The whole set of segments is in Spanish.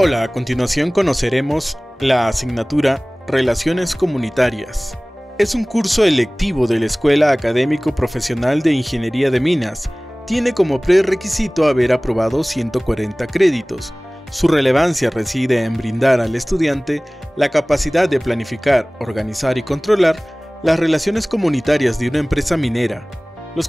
Hola, a continuación conoceremos la asignatura Relaciones Comunitarias. Es un curso electivo de la Escuela Académico Profesional de Ingeniería de Minas. Tiene como prerequisito haber aprobado 140 créditos. Su relevancia reside en brindar al estudiante la capacidad de planificar, organizar y controlar las relaciones comunitarias de una empresa minera, los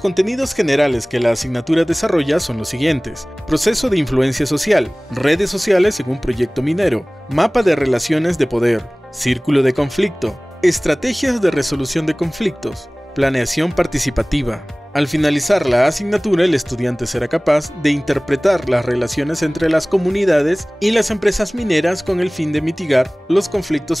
contenidos generales que la asignatura desarrolla son los siguientes. Proceso de influencia social, redes sociales un proyecto minero, mapa de relaciones de poder, círculo de conflicto, estrategias de resolución de conflictos, planeación participativa. Al finalizar la asignatura, el estudiante será capaz de interpretar las relaciones entre las comunidades y las empresas mineras con el fin de mitigar los conflictos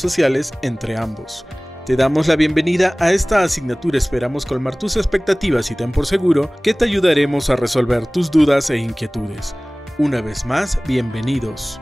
sociales entre ambos. Te damos la bienvenida a esta asignatura, esperamos colmar tus expectativas y ten por seguro que te ayudaremos a resolver tus dudas e inquietudes. Una vez más, bienvenidos.